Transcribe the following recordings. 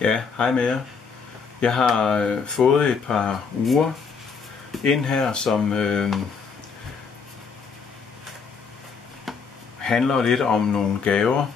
Ja, hej med jer. Jeg har øh, fået et par uger ind her, som øh, handler lidt om nogle gaver.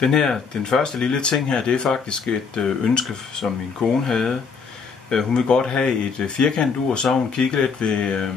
Den her, den første lille ting her, det er faktisk et øh, ønske, som min kone havde. Øh, hun vil godt have et øh, firkantet så har hun kigget lidt ved... Øh,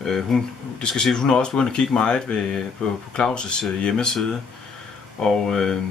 øh, hun, det skal sige, hun har også begyndt at kigge meget ved, øh, på, på Claus' øh, hjemmeside. Og øh,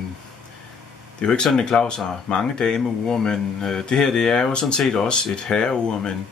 det er jo ikke sådan, at Claus har mange dameure, men øh, det her det er jo sådan set også et herreur, men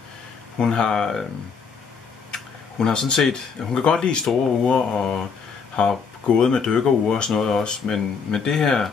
hun har, øh, hun har sådan set, hun kan godt lide store uger og har gået med dykkerure og sådan noget også, men, men det her,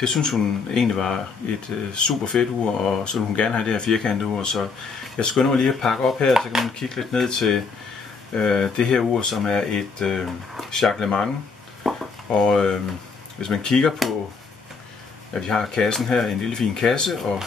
det synes hun egentlig var et øh, super fedt ur, og så ville hun gerne have det her firkantede ur, så jeg skynder mig lige at pakke op her, så kan man kigge lidt ned til øh, det her ur, som er et øh, Jacques Le Mans, og øh, hvis man kigger på at vi har kassen her, en lille fin kasse, og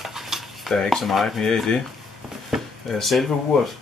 der er ikke så meget mere i det. Øh, selve uret,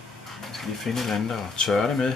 jeg skal lige finde et eller andet at tørre det med,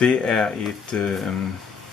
det er et, øh,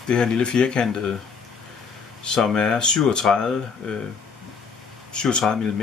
det her lille firkantede, som er 37, øh, 37 mm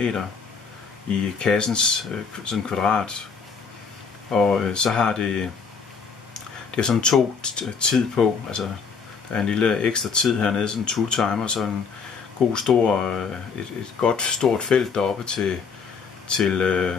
i kassens øh, sådan kvadrat. Og øh, så har det, det er sådan to tid på, altså der er en lille ekstra tid hernede, sådan en two timer, sådan god stor, øh, et, et godt stort felt deroppe til, til øh,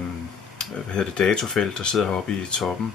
hvad hedder det, datofelt, der sidder heroppe i toppen.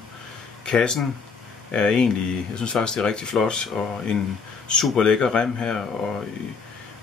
Kassen er egentlig, jeg synes faktisk, det er rigtig flot, og en super lækker rem her, og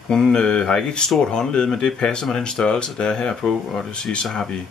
hun øh, har ikke et stort håndled, men det passer med den størrelse, der er her på, og det vil sige, så har vi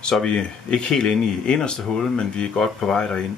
så er vi ikke helt inde i inderste hul, men vi er godt på vej derind.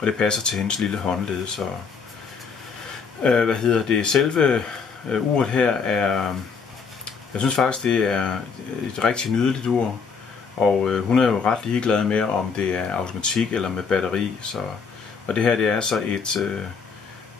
Og det passer til hendes lille håndled, så øh, hvad hedder det, selve øh, uret her er, jeg synes faktisk, det er et rigtig nydeligt ur. Og øh, hun er jo ret ligeglad med, om det er automatik eller med batteri. Så, og det her, det er så et, øh,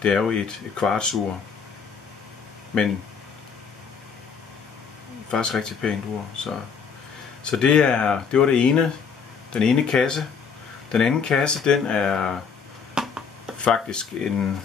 det er jo et, et kvartsur. Men faktisk rigtig pænt ur. Så, så det, er, det var det ene, den ene kasse. Den anden kasse, den er faktisk en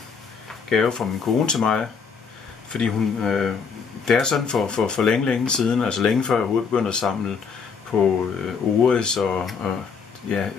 gave fra min kone til mig, fordi hun, øh, det er sådan for, for, for længe, længe siden, altså længe før jeg overhovedet begyndte at samle på øh, OS og, og ja,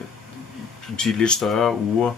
sige, lidt større uger,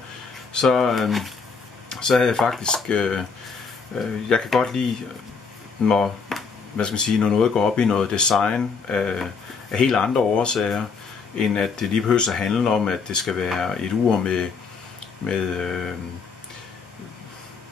så, øh, så havde jeg faktisk, øh, øh, jeg kan godt lide, når, hvad skal man sige, når noget går op i noget design af, af helt andre årsager, end at det lige behøver at handle om, at det skal være et ur med, med øh,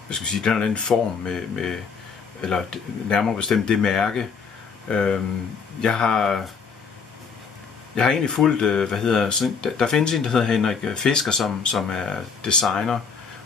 hvad skal man sige, den eller anden form med, med eller nærmere bestemt det mærke. Øh, jeg har jeg har egentlig fulgt, øh, hvad hedder, sådan, der, der findes en, der hedder Henrik øh, Fisker, som, som er designer,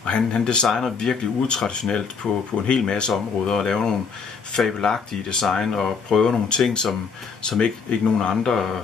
og han, han designer virkelig utraditionelt på, på en hel masse områder, og laver nogle fabelagtige design, og prøver nogle ting, som, som ikke, ikke nogen andre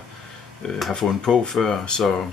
øh, har fundet på før. Så,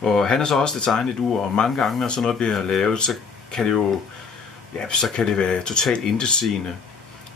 og han er så også designet ur, og mange gange, når sådan noget bliver lavet, så kan det jo, ja, så kan det være totalt intetsigende.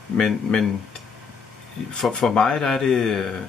Men, men for, for mig der er det, øh,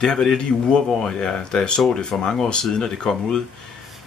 det har været de uger, hvor jeg, da jeg så det for mange år siden, og det kom ud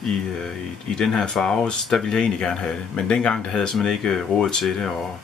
i, øh, i, i den her farve, der ville jeg egentlig gerne have det. Men dengang der havde jeg simpelthen ikke øh, råd til det, og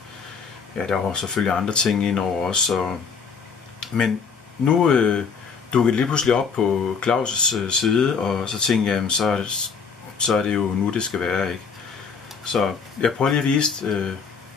ja, der var selvfølgelig andre ting ind over også. Og, men nu øh, dukkede det lige pludselig op på Claus' side, og så tænkte jeg, jamen, så, så er det jo nu, det skal være. ikke. Så jeg prøver lige at vise, øh,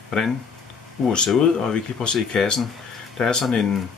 hvordan ur ser ud, og vi kan lige prøve at se i kassen. Der er sådan en,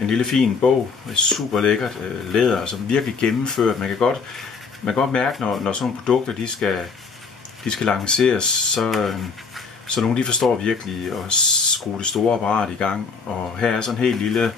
en lille fin bog, med super lækkert øh, læder, altså virkelig gennemført. Man kan godt, man kan godt mærke, når, når sådan nogle produkter de skal, de skal lanceres, så, øh, så nogle de forstår virkelig at skrue det store apparat i gang. Og her er sådan en helt lille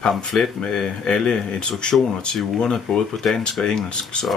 pamflet med alle instruktioner til urene, både på dansk og engelsk. Så,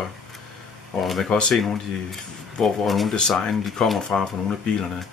og man kan også se nogle af de, hvor, hvor nogle design de kommer fra på nogle af bilerne.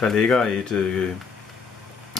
Der ligger et, øh,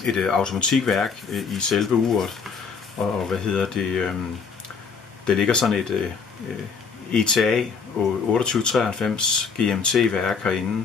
et øh, automatikværk øh, i selve uret, og hvad hedder det, øh, der ligger sådan et øh, ETA 2893 GMT-værk herinde.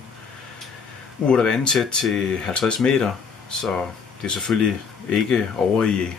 Uret er vandtæt til 50 meter, så det er selvfølgelig ikke over i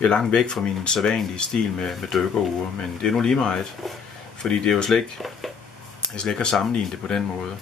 det er langt væk fra min sædvanlige stil med, med dykkerure, men det er nu lige meget, fordi det er jo slet ikke, jeg slet ikke kan sammenligne det på den måde.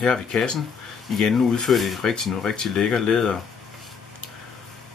Her har vi kassen, igen nu udført i rigtig, noget rigtig lækker læder.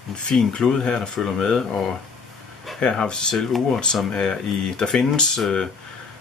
en fin klud her, der følger med, og her har vi så selve uret, som er i... Der findes, øh,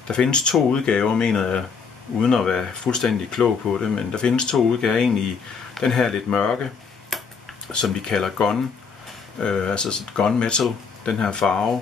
der findes to udgaver, mener jeg, uden at være fuldstændig klog på det, men der findes to udgaver. En i den her lidt mørke, som vi kalder gun, øh, altså gun metal, den her farve.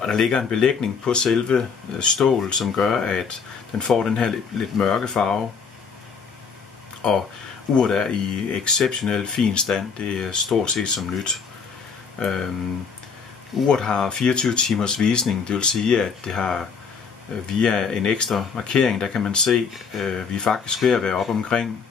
Og der ligger en belægning på selve øh, stål, som gør, at den får den her lidt, lidt mørke farve. Og uret er i exceptionel fin stand. Det er stort set som nyt. Øhm, uret har 24 timers visning, det vil sige, at det har øh, via en ekstra markering, der kan man se, øh, vi er faktisk ved at være op omkring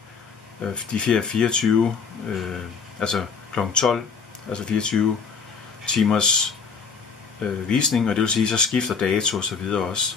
øh, de 24, øh, altså kl. 12, altså 24 timers øh, visning, og det vil sige, så skifter dato og så videre også.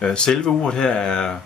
Øh, selve uret her er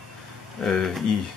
øh, i,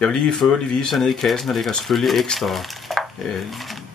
jeg vil lige føre lige vise ned i kassen, der ligger selvfølgelig ekstra, øh,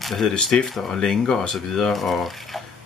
hvad hedder det, stifter og lænker og så videre, og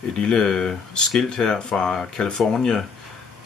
et lille skilt her fra California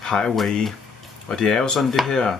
Highway. Og det er jo sådan det her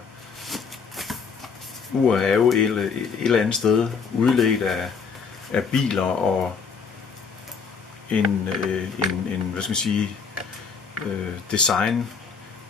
ur er jo et, et eller andet sted udledt af, af biler og en, øh, en, en hvad skal man sige, øh, design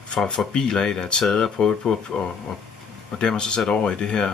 fra, fra biler af, der er taget og prøvet på, og, og, og dermed så sat over i det her.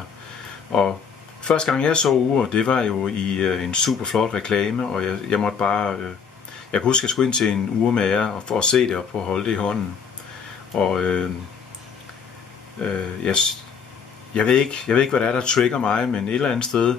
Og første gang jeg så ure, det var jo i øh, en super flot reklame, og jeg, jeg måtte bare, øh, jeg kunne huske, at jeg skulle ind til en urmager og for at se det og på at holde det i hånden. Og øh, øh, jeg, jeg, ved ikke, jeg ved ikke, hvad der er, der trigger mig, men et eller andet sted,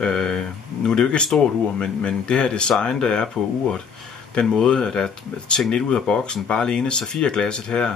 øh, nu er det jo ikke et stort ur, men, men det her design, der er på uret, den måde, at der er tænkt lidt ud af boksen, bare alene safirglasset her,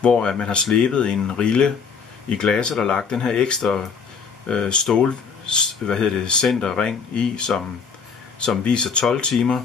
hvor at man har slebet en rille i glasset og lagt den her ekstra øh, stål, hvad hedder det, centerring i, som, som viser 12 timer.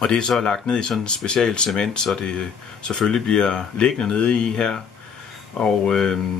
Og det er så lagt ned i sådan en special cement, så det selvfølgelig bliver liggende nede i her. Og, øh,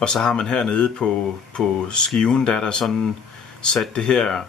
og så har man hernede på, på skiven, der er der sådan sat det her,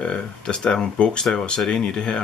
øh, der, der er nogle bogstaver sat ind i det her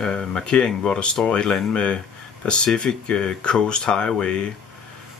øh, markering, hvor der står et eller andet med Pacific øh, Coast Highway.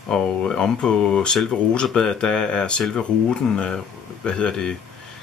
Og øh, om på selve rosebladet, der er selve ruten, øh, hvad hedder det,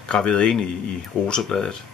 graveret ind i, i rosebladet.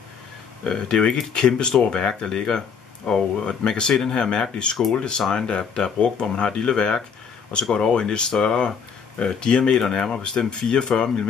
Øh, det er jo ikke et kæmpestort værk, der ligger, og, og man kan se den her mærkelige skåldesign, der, der er brugt, hvor man har et lille værk, og så går det over i en lidt større øh, diameter, nærmere bestemt 44 mm.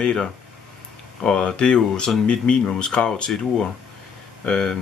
Og det er jo sådan mit minimumskrav til et ur. Øh,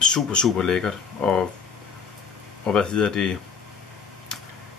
super, super lækkert. Og, og hvad hedder det?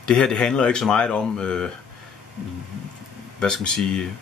Det her, det handler ikke så meget om, øh, hvad skal man sige,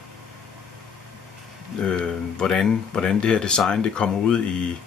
øh, hvordan, hvordan det her design det kommer ud i,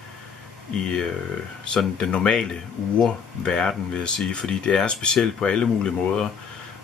i øh, sådan den normale urverden, vil jeg sige, fordi det er specielt på alle mulige måder.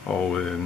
Og, øh,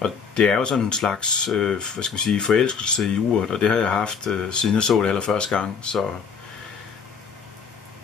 og det er jo sådan en slags øh, hvad skal man sige, forelskelse i uret, og det har jeg haft øh, siden jeg så det allerførste gang. Så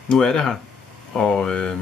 nu er det her, og øh,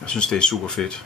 jeg synes, det er super fedt.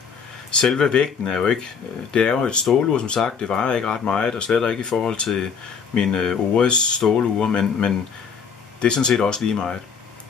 Selve vægten er jo ikke, øh, det er jo et stålur, som sagt, det vejer ikke ret meget, og slet ikke i forhold til min øh, Ores stålure, men, men det er sådan set også lige meget.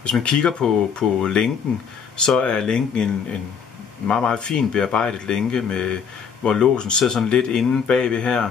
Hvis man kigger på, på lænken, så er lænken en, en meget, meget fin bearbejdet lænke, med, hvor låsen sidder sådan lidt inde bagved her,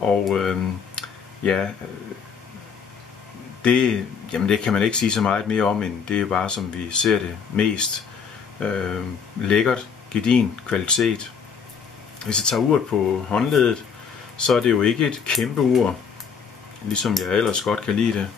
og øh, ja, det, jamen det kan man ikke sige så meget mere om, end det er bare som vi ser det mest øh, lækkert, gedin kvalitet. Hvis jeg tager uret på håndledet, så er det jo ikke et kæmpe ur, ligesom jeg ellers godt kan lide det.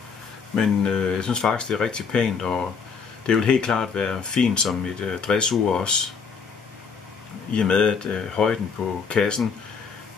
Men øh, jeg synes faktisk, det er rigtig pænt, og det vil helt klart være fint som et øh, dressur også. I og med, at øh, højden på kassen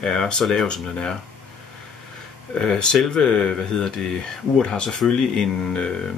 er så lav, som den er. Øh, selve, hvad hedder det, uret har selvfølgelig en, øh,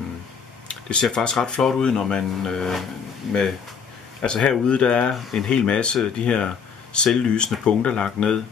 det ser faktisk ret flot ud, når man øh, med, altså herude der er en hel masse af de her selvlysende punkter lagt ned,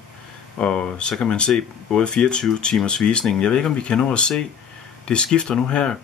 og så kan man se både 24 timers visning. Jeg ved ikke, om vi kan nå at se, det skifter nu her.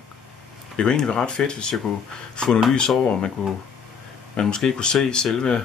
Det kunne egentlig være ret fedt, hvis jeg kunne få noget lys over, og man, kunne, man måske kunne se selve...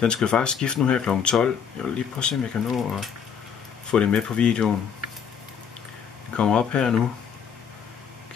Den skal faktisk skifte nu her kl. 12. Jeg vil lige prøve at se, om jeg kan nå at få det med på videoen. Den kommer op her nu,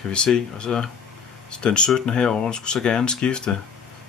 kan vi se, og så den 17. herovre skulle så gerne skifte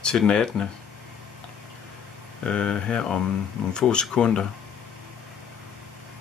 til den 18. Øh, her om nogle få sekunder.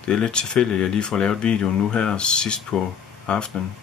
Det er lidt tilfældigt, at jeg lige får lavet videoen nu her sidst på aftenen.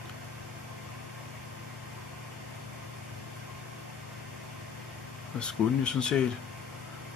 Og skulle den jo sådan set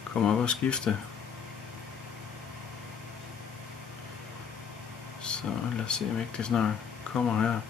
komme op og skifte. Så lad os se, om ikke det snart kommer her.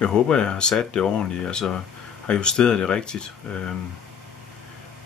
Jeg håber, jeg har sat det ordentligt, altså har justeret det rigtigt. Øhm,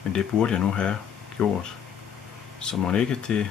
men det burde jeg nu have gjort. Så må ikke det...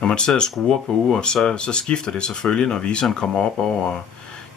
Når man sidder og skruer på uret, så, så skifter det selvfølgelig, når viseren kommer op over.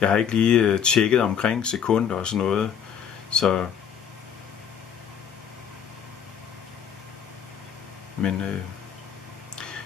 Jeg har ikke lige øh, tjekket omkring sekunder og sådan noget. Så Men øh,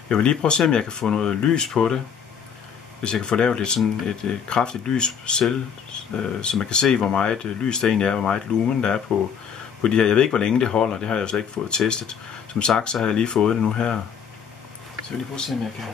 jeg vil lige prøve at se, om jeg kan få noget lys på det. Hvis jeg kan få lavet lidt sådan et, øh, kraftigt lys selv, øh, så man kan se, hvor meget øh, lys der egentlig er, hvor meget lumen der er på, på de her. Jeg ved ikke, hvor længe det holder, det har jeg jo slet ikke fået testet. Som sagt, så har jeg lige fået det nu her. Så jeg vil lige prøve at se, om jeg kan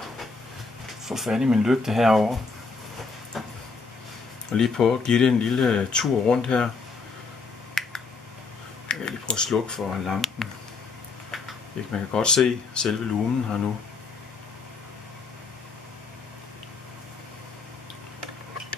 få fat i min lygte herover Og lige prøve at give det en lille øh, tur rundt her. Jeg kan lige prøve at slukke for lampen. Ikke? Man kan godt se selve lumen her nu.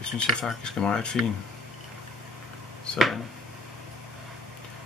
Synes jeg faktisk er meget fin. Sådan.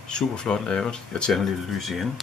Super flot lavet. Jeg tænder lidt lys igen.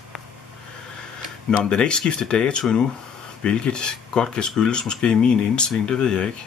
Nå, men den er ikke skiftet dato endnu, hvilket godt kan skyldes måske min indstilling, det ved jeg ikke.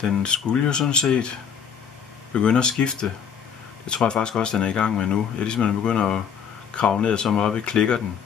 Den skulle jo sådan set begynde at skifte. Det tror jeg faktisk også, den er i gang med nu. Jeg er ligesom, den begynder at krave ned, som op i klikker den.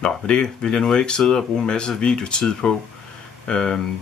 Nå, men det vil jeg nu ikke sidde og bruge en masse videotid på. Øhm,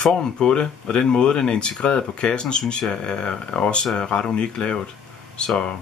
formen på det, og den måde, den er integreret på kassen, synes jeg er, er også ret unikt lavet. Så,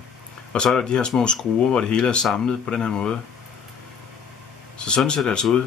og så er der de her små skruer, hvor det hele er samlet på den her måde. Så sådan ser det altså ud.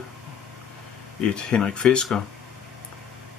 Et Henrik Fisker,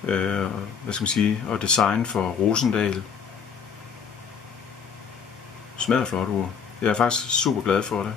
øh, hvad skal man sige, og design for Rosendal. Smager flot ur. Jeg er faktisk super glad for det.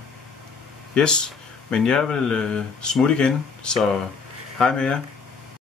Yes, men jeg vil øh, smutte igen, så hej med jer.